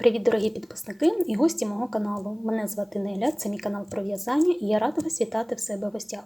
Привіт, дорогі підписники і гості мого каналу. Мене звати Неля, це мій канал про в'язання, і я рада вас вітати в себе в гостях.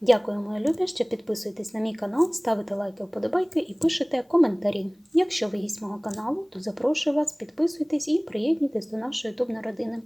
Дякую, мої любі, що підписуєтесь на мій канал, ставите лайки, вподобайки і пишете коментарі. Якщо ви гість мого каналу, то запрошую вас, підписуйтесь і приєднуйтесь до нашої ютубної родини.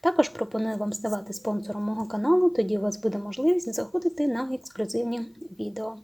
Також пропоную вам ставати спонсором мого каналу, тоді у вас буде можливість заходити на ексклюзивні відео.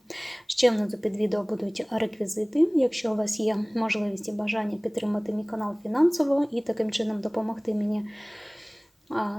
Ще внизу під відео будуть реквізити. Якщо у вас є можливість і бажання підтримати мій канал фінансово і таким чином допомогти мені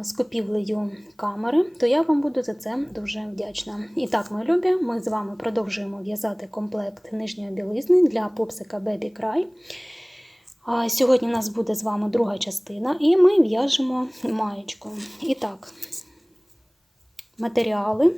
з купівлею камери, то я вам буду за це дуже вдячна. І так, мої любі, ми з вами продовжуємо в'язати комплект нижньої білизни для пупсика Baby Cry. Сьогодні у нас буде з вами друга частина, і ми в'яжемо маєчку. І так, матеріали.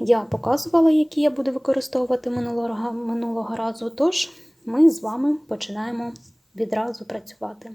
Я показувала, які я буду використовувати минулого, разу, тож ми з вами починаємо відразу працювати.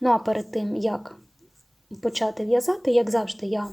Ну а перед тим, як почати в'язати, як завжди, я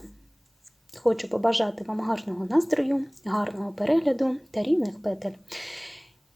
хочу побажати вам гарного настрою, гарного перегляду та рівних петель.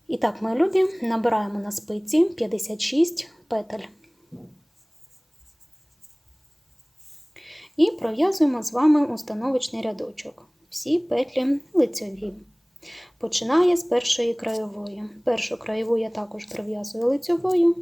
І так, мої любі, набираємо на спиці 56 петель. І пров'язуємо з вами установочний рядочок. Всі петлі лицьові. Починає з першої краєвої. Першу краєву я також пров'язую лицьовою,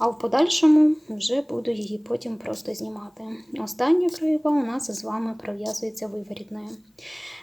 а в подальшому вже буду її потім просто знімати. Остання краєва у нас з вами пров'язується виворітною.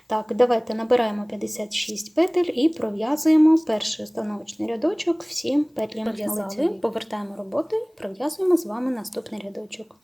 Так, давайте набираємо 56 петель і пров'язуємо перший установочний рядочок, всі петлі лицьові. Повертаємо роботу і пров'язуємо з вами наступний рядочок.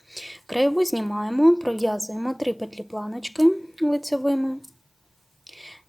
Краєву знімаємо, пров'язуємо 3 петлі планочки лицьовими.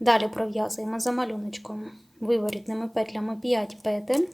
Далі пров'язуємо за малюночком виворітними петлями 5 петель.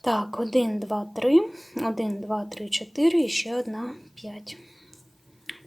Так, 1, 2, 3, 1, 2, 3, 4 і ще одна 5.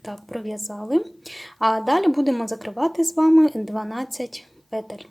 Так, пров'язали. А далі будемо закривати з вами 12 петель.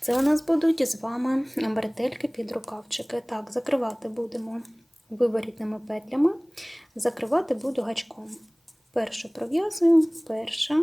Це у нас будуть з вами бретельки під рукавчики. Так, закривати будемо виворітними петлями, закривати буду гачком. Першу пров'язую, перша,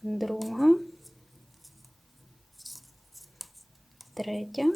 друга, третя,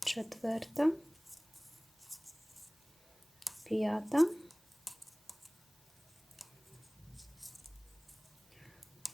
четверта, п'ята,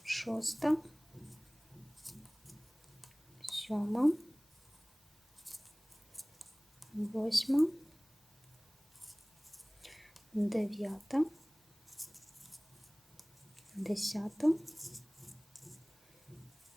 шоста, сьома, восьма дев'ята, десята,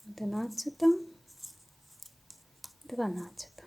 одинадцята, дванадцята.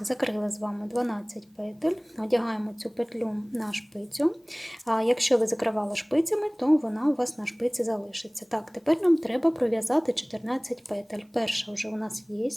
Закрили з вами 12 петель, одягаємо цю петлю на шпицю. А якщо ви закривали шпицями, то вона у вас на шпиці залишиться. Так, тепер нам треба пров'язати 14 петель. Перша вже у нас є,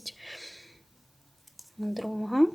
друга,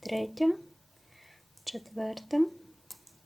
третя, четверта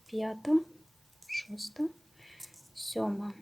п'ята, шоста, сьома,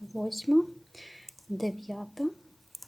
восьма, дев'ята,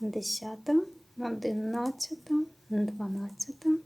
десята, одинадцята, дванадцята,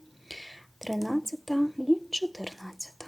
тринадцята і чотирнадцята.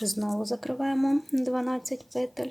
Знову закриваємо 12 петель.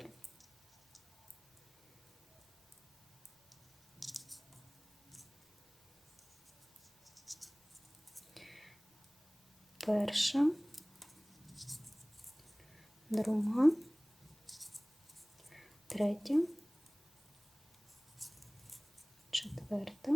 Перша друга, третя, четверта,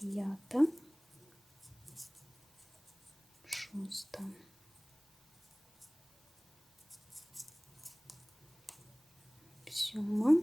п'ята, шоста. Сьома,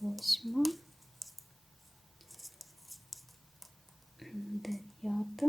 восьма. Дев'ята,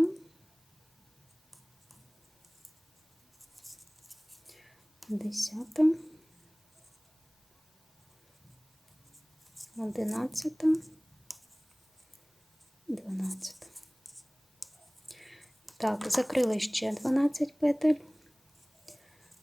десята, одинадцята, дванадцята. Так, закрили ще 12 петель.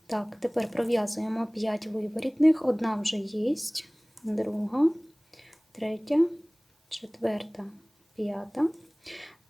Так, тепер пров'язуємо 5 виворітних, одна вже є, друга, третя, четверта, п'ята.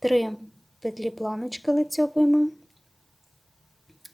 Три петлі планочки лицьовими,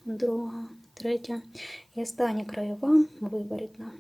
друга, третя і остання краєва виворітна.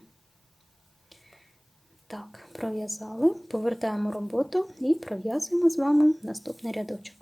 Так, пров'язали, повертаємо роботу і пров'язуємо з вами наступний рядочок.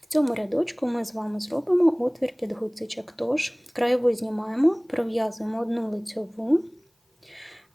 В цьому рядочку ми з вами зробимо отвір під гудзичок. Тож, краєву знімаємо, пров'язуємо одну лицьову,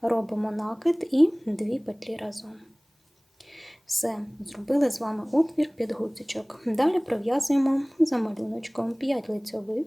робимо накид і дві петлі разом. Все, зробили з вами отвір під гудзичок. Далі пров'язуємо за малюночком 5 лицьових.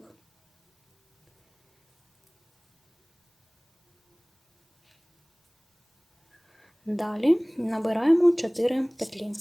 Далі набираємо 4 петлі.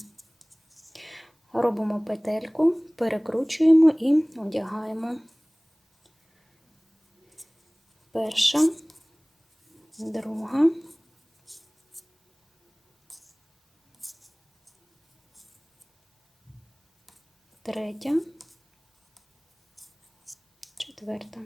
Робимо петельку, перекручуємо і одягаємо. Перша, друга, третя, четверта.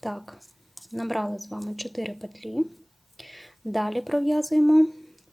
Так, набрали з вами 4 петлі. Далі пров'язуємо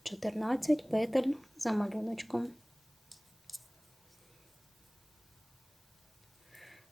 14 петель за малюночком.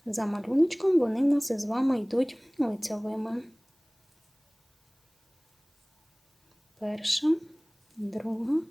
За малюночком вони в нас із вами йдуть лицьовими. Перша, друга,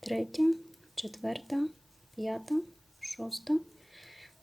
третя, четверта, п'ята, шоста,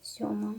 сьома,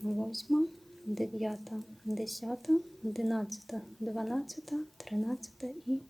восьма, дев'ята, десята, одинадцята, дванадцята, тринадцята і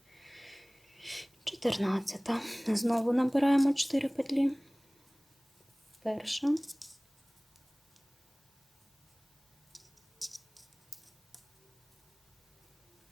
14. Знову набираємо 4 петлі. Перша.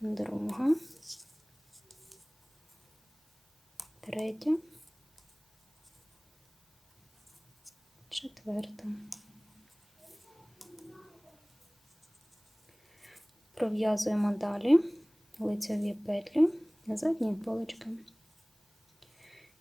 Друга. Третя. Четверта. Пров'язуємо далі лицеві петлі задньої полочки.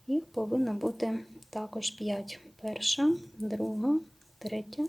Їх повинно бути також 5. Перша, друга, третя,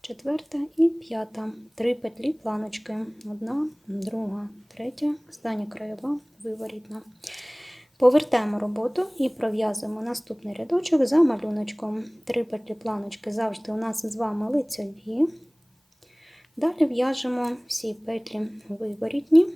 четверта і п'ята. Три петлі планочки. Одна, друга, третя, остання краєва, виворітна. Повертаємо роботу і пров'язуємо наступний рядочок за малюночком. Три петлі планочки завжди у нас з вами лицеві. Далі в'яжемо всі петлі виворітні.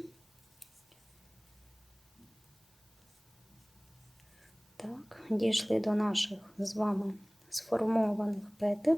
Так, дійшли до наших з вами сформованих петель,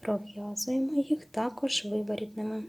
пров'язуємо їх також виворітними.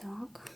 Так.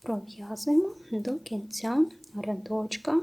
Пров'язуємо до кінця рядочка.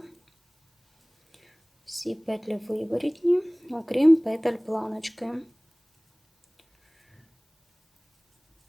Всі петлі виворітні, окрім петель планочки.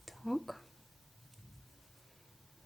Так,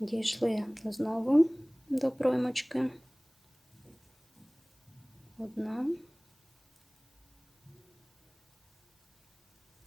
дійшли знову до проймочки. Одна,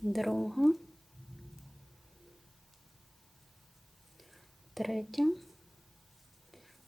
друга, третя,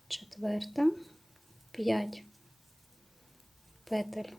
четверта, п'ять петель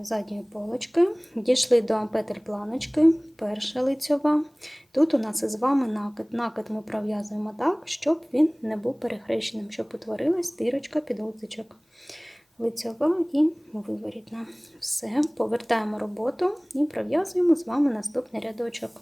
задньої полочки. Дійшли до петель планочки, перша лицьова. Тут у нас із вами накид. Накид ми пров'язуємо так, щоб він не був перехрещеним, щоб утворилась дирочка під гудзичок. Лицьова і виворітна. Все, повертаємо роботу і пров'язуємо з вами наступний рядочок.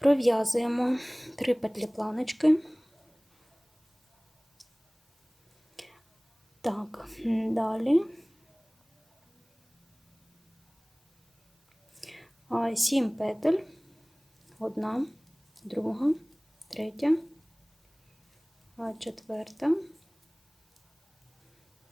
Пров'язуємо три петлі планочки. Так, далі. Сім петель. Одна, друга, третя, четверта,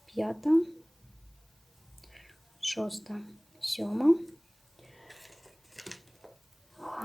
п'ята, шоста, сьома.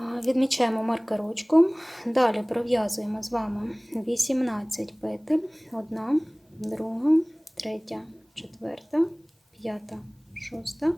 Відмічаємо маркерочком. Далі пров'язуємо з вами 18 петель, одна, друга, третя, четверта, п'ята, шоста,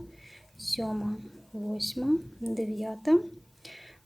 сьома, восьма, дев'ята,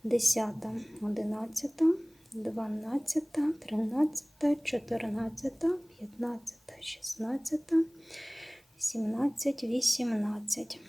десята, одинадцята, 12, 13, 14, 15, 16, 17, 18.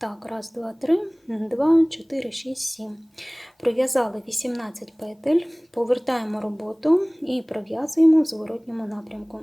Так, раз, два, три, два, чотири, шість, сім. Пров'язали 18 петель, повертаємо роботу і пров'язуємо в зворотньому напрямку.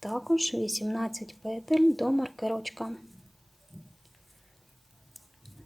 Також 18 петель до маркерочка.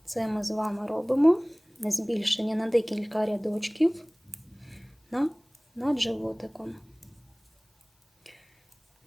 Це ми з вами робимо збільшення на декілька рядочків на, над животиком.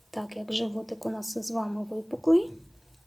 Так як животик у нас з вами випуклий,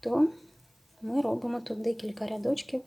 то ми робимо тут декілька рядочків,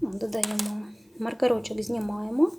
ну, додаємо маркерочок, знімаємо,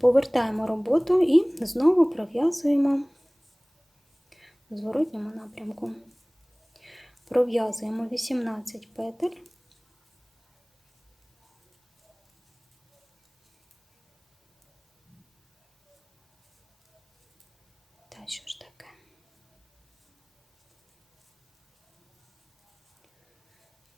повертаємо роботу і знову пров'язуємо в зворотньому напрямку. Пров'язуємо 18 петель. Та що ж таке?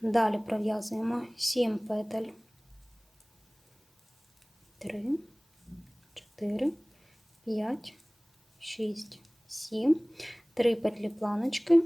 Далі пров'язуємо 7 петель. 3, 4, 5, 6, 7, 3 петлі планочки.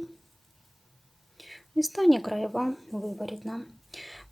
Остання краєва виворітна.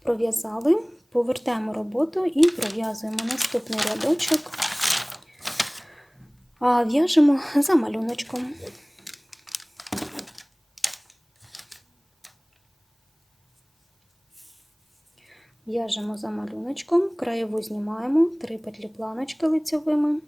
Пров'язали, повертаємо роботу і пров'язуємо наступний рядочок, в'яжемо за малюночком. В'яжемо за малюночком, краєву знімаємо, 3 петлі планочки лицьовими,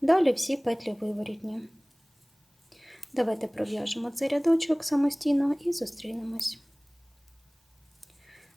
далі всі петлі виворітні. Давайте пров'яжемо цей рядочок самостійно і зустрінемось.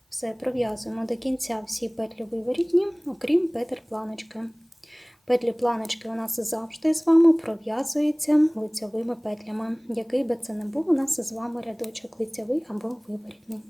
Все, пров'язуємо до кінця всі петлі виворітні, окрім петель планочки. Петлі планочки у нас завжди з вами пров'язуються лицьовими петлями. Який би це не був, у нас з вами рядочок лицьовий або виворітний.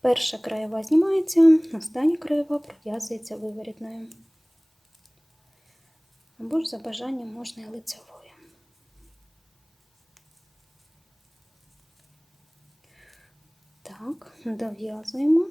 Перша краєва знімається, остання краєва пров'язується виворітною. Або ж за бажанням можна і лицьовою. Так, дов'язуємо.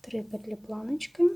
Три петлі планочки.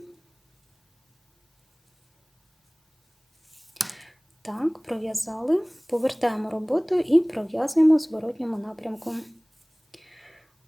Так, пров'язали, повертаємо роботу і пров'язуємо в зворотньому напрямку.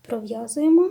Пров'язуємо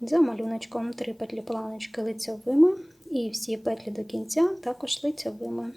за малюночком три петлі планочки лицьовими і всі петлі до кінця також лицьовими.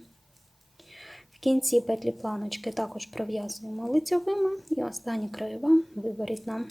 В кінці петлі планочки також пров'язуємо лицьовими і остання краєва виворітна.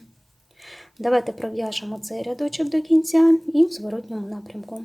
Давайте пров'яжемо цей рядочок до кінця і в зворотньому напрямку.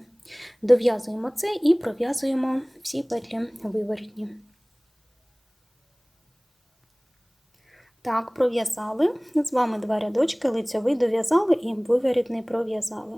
Дов'язуємо це і пров'язуємо всі петлі виворітні. Так, пров'язали. З вами два рядочки, лицьовий дов'язали і виворітний пров'язали.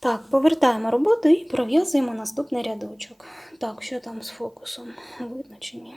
Так, повертаємо роботу і пров'язуємо наступний рядочок. Так, що там з фокусом? Видно чи ні?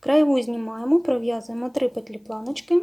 Краєву знімаємо, пров'язуємо 3 петлі планочки.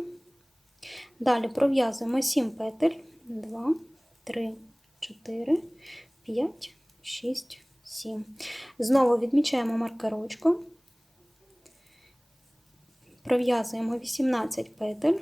Далі пров'язуємо 7 петель, 2, 3, 4, 5, 6, 7. Знову відмічаємо маркерочку. Пров'язуємо 18 петель,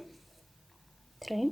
3,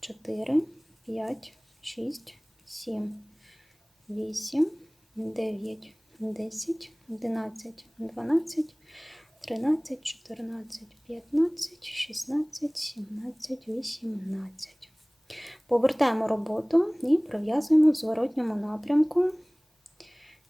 4, 5, 6, 7, 8, 9, 10, 11, 12, 13, 14, 15, 16, 17, 18. Повертаємо роботу і пров'язуємо в зворотньому напрямку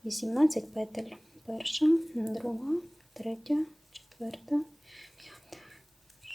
18 петель. Перша, друга, третя, четверта,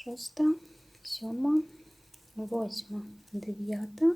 шоста, сьома, восьма, дев'ята,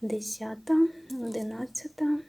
десята, одинадцята,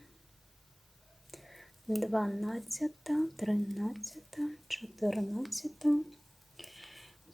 дванадцята, тринадцята, чотирнадцята,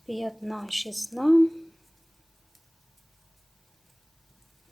п'ятна, шістна,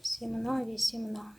сімна, вісімна.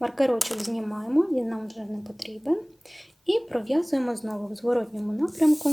Маркерочок знімаємо, він нам вже не потрібен. І пров'язуємо знову в зворотньому напрямку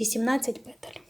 18 петель.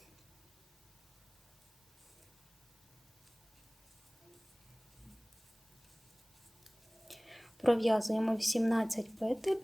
пров'язуємо 18 петель,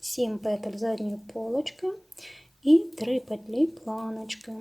7 петель задньої полочки і 3 петлі планочки.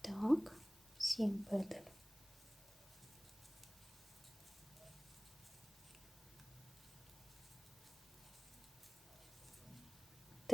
Так, 7 петель.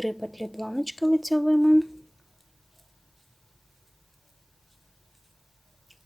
Три петлі планочки лицьовими.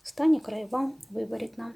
Остання краєва виворітна.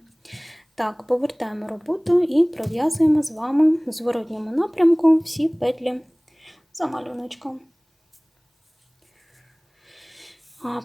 Так, повертаємо роботу і пров'язуємо з вами в зворотньому напрямку всі петлі за малюночком.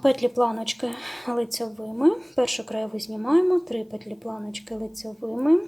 Петлі планочки лицьовими. Першу краєву знімаємо, три петлі планочки лицьовими.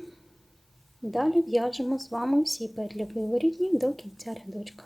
Далі в'яжемо з вами всі петлі виворітні до кінця рядочка.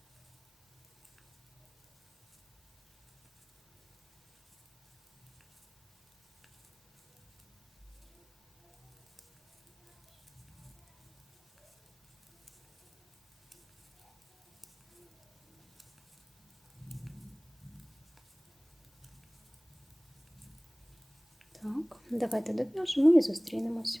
Так, давайте дов'яжемо і зустрінемось.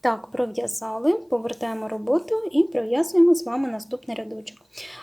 Так, пров'язали, повертаємо роботу і пров'язуємо з вами наступний рядочок.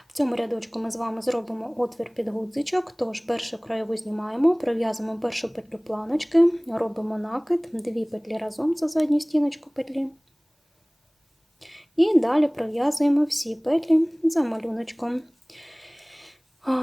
В цьому рядочку ми з вами зробимо отвір під гудзичок, тож першу краєву знімаємо, пров'язуємо першу петлю планочки, робимо накид, дві петлі разом за задню стіночку петлі. І далі пров'язуємо всі петлі за малюночком.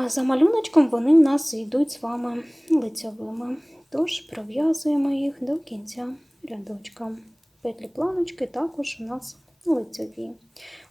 За малюночком вони в нас йдуть з вами лицьовими, тож пров'язуємо їх до кінця рядочка. Петлі планочки також у нас лицьові.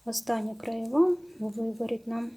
Остання краєва виворітна.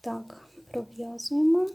Так, пров'язуємо.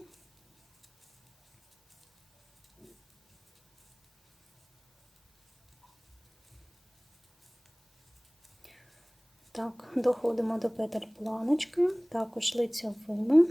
Так, доходимо до петель планочки, також лицьовими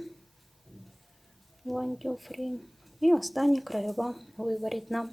one, two. І остання краєва виворітна.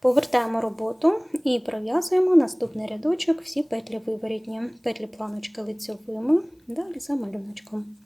Повертаємо роботу і пров'язуємо наступний рядочок, всі петлі виворітні, петлі планочки лицьовими, далі за малюночком.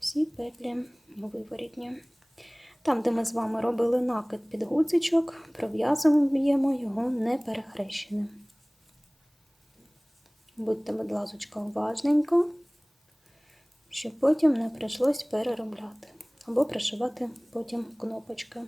Всі петлі виворітні. Там, де ми з вами робили накид під гудзичок, пров'язуємо його не перехрещеним. Будьте, будь ласка, уважненько, щоб потім не прийшлось переробляти або пришивати потім кнопочки.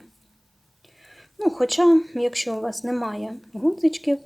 Ну, Хоча, якщо у вас немає гудзичків,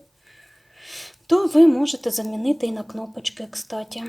то ви можете замінити і на кнопочки, кстати.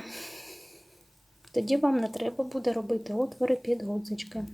Тоді вам не треба буде робити отвори під гудзички.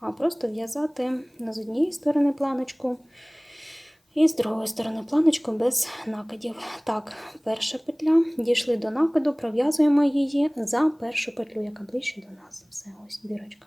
А просто в'язати з однієї сторони планочку і з другої сторони планочку без накидів. Так, перша петля, дійшли до накиду, пров'язуємо її за першу петлю, яка ближче до нас. Все, ось бірочка.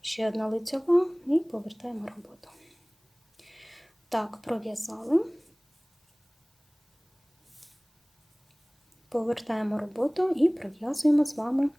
Ще одна лицьова і повертаємо роботу. Так, пров'язали. Повертаємо роботу і пров'язуємо з вами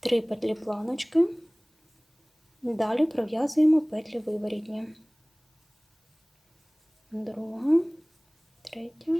три петлі планочки. Далі пров'язуємо петлі виворітні друга, третя,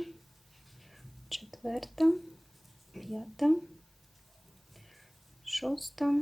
четверта, п'ята, шоста,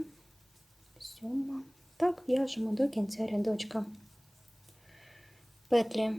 сьома. Так в'яжемо до кінця рядочка. Петлі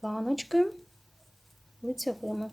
планочки лицевими.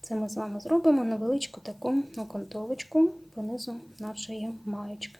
Це ми з вами зробимо невеличку таку окантовочку понизу нашої маєчки.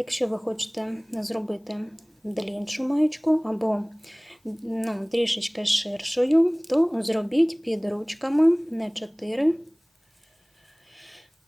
Якщо ви хочете зробити дліншу маєчку або ну, трішечки ширшою, то зробіть під ручками не 4.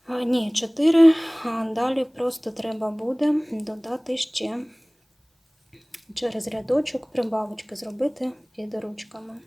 А, ні, 4, а далі просто треба буде додати ще через рядочок прибавочки зробити під ручками.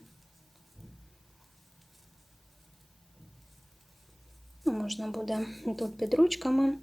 Ну, можна буде тут під ручками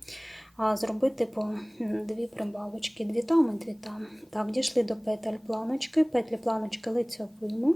зробити по дві прибавочки, дві там і дві там. Так, дійшли до петель планочки, петлі планочки лицьовими,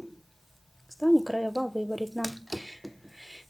останні краєва виворітна.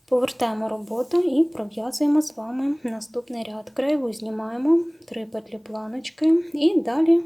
Повертаємо роботу і пров'язуємо з вами наступний ряд. Краєву знімаємо три петлі планочки і далі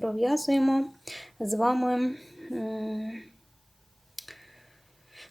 пров'язуємо з вами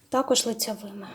також лицьовими.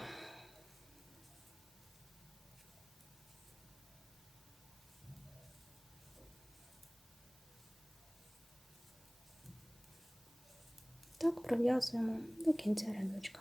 Пров'язуємо до кінця рядочка.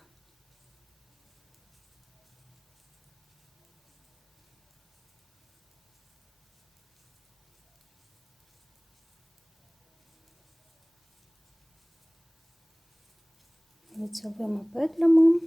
Лицевими петлями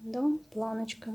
до планочки.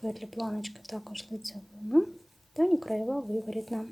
Петлі планочки також лицевими та і краєва виворітна.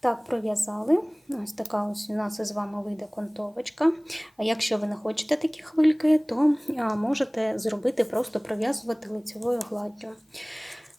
Так, пров'язали. Ось така ось у нас із вами вийде контовочка. А якщо ви не хочете такі хвильки, то можете зробити, просто пров'язувати лицевою гладдю.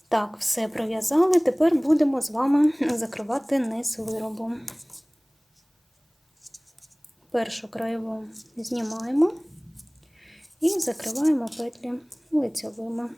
Так, все пров'язали. Тепер будемо з вами закривати низ виробу. Першу краєву знімаємо і закриваємо петлі лицевими.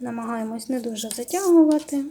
Намагаємось не дуже затягувати,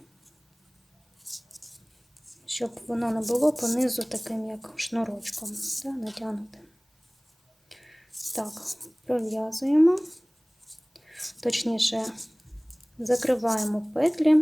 щоб воно не було понизу таким, як шнурочком, да, натягнути. Так, пров'язуємо, точніше, закриваємо петлі.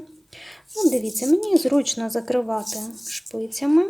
Ну, дивіться, мені зручно закривати шпицями.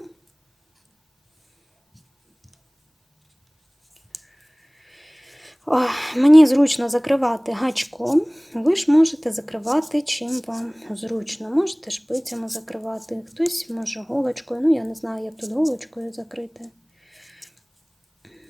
Мені зручно закривати гачком, ви ж можете закривати чим вам зручно. Можете шпицями закривати, хтось може голочкою. Ну, я не знаю, як тут голочкою закрити.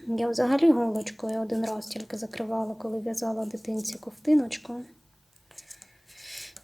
Я взагалі голочкою один раз тільки закривала, коли в'язала дитинці ковтиночку.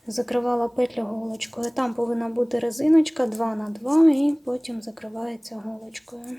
Закривала петлю голочкою. Там повинна бути резиночка 2 на 2 і потім закривається голочкою.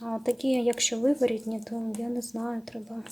А такі, якщо виворітні, то я не знаю, треба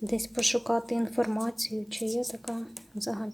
десь пошукати інформацію, чи є така взагалі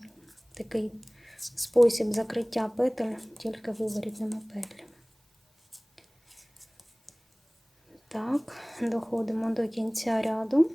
такий спосіб закриття петель тільки виворітними петлями. Так, доходимо до кінця ряду.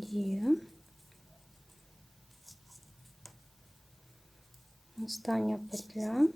Є. Остання петля.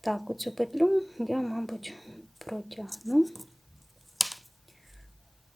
Так, оцю петлю я, мабуть, протягну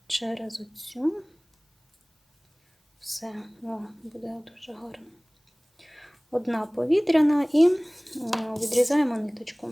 через оцю. Все, о, буде дуже гарно. Одна повітряна і відрізаємо ниточку.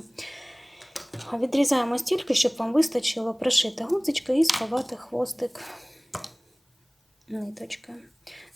Відрізаємо стільки, щоб вам вистачило пришити гудзички і сховати хвостик ниточки.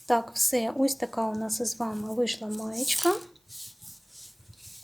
Так, все, ось така у нас із вами вийшла маєчка.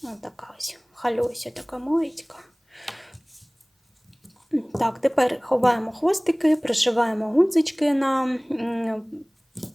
Ось така ось хальося така маєчка. Так, тепер ховаємо хвостики, пришиваємо гудзички на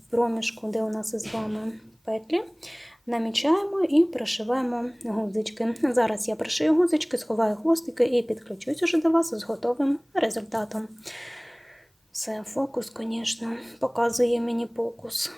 проміжку, де у нас із вами петлі намічаємо і пришиваємо гудзички. Зараз я пришию гудзички, сховаю хвостики і підключусь уже до вас з готовим результатом. Все, фокус, звісно, показує мені покус.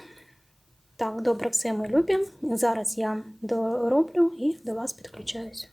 Так, добре, все ми любі. Зараз я дороблю і до вас підключаюсь.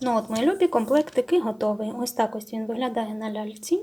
Ну от, мої любі, комплектики готовий. Ось так ось він виглядає на ляльці.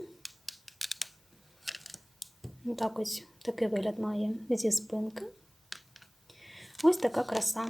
Так ось такий вигляд має зі спинки. Ось така краса.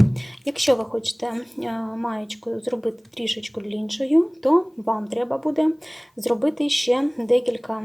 Якщо ви хочете е, маєчку зробити трішечку дліншою, то вам треба буде зробити ще декілька,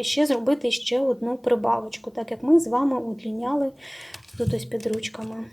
ще зробити ще одну прибавочку, так як ми з вами удліняли тут ось під ручками.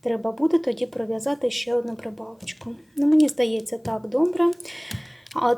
Треба буде тоді пров'язати ще одну прибавочку. Ну, Мені здається, так добре.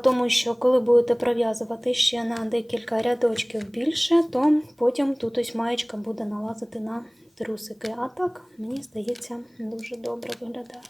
Тому що, коли будете пров'язувати ще на декілька рядочків більше, то потім тут ось маєчка буде налазити на трусики. А так, мені здається, дуже добре виглядає.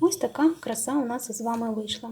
Ось така краса у нас з вами вийшла.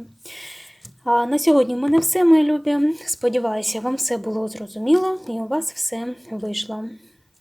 А На сьогодні в мене все, мої любі. Сподіваюся, вам все було зрозуміло і у вас все вийшло.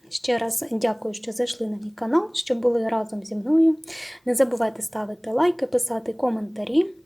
Ще раз дякую, що зайшли на мій канал, що були разом зі мною. Не забувайте ставити лайки, писати коментарі.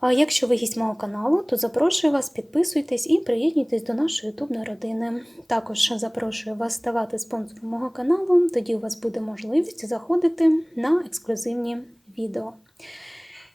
А якщо ви гість мого каналу, то запрошую вас, підписуйтесь і приєднуйтесь до нашої ютубної родини. Також запрошую вас ставати спонсором мого каналу, тоді у вас буде можливість заходити на ексклюзивні відео.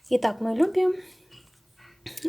І так, мої любі,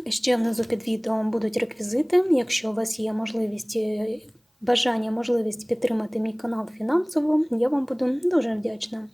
ще внизу під відео будуть реквізити. Якщо у вас є можливість, е, бажання, можливість підтримати мій канал фінансово, я вам буду дуже вдячна.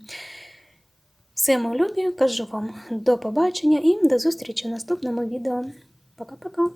Все, мої любі, кажу вам до побачення і до зустрічі в наступному відео. Пока-пока!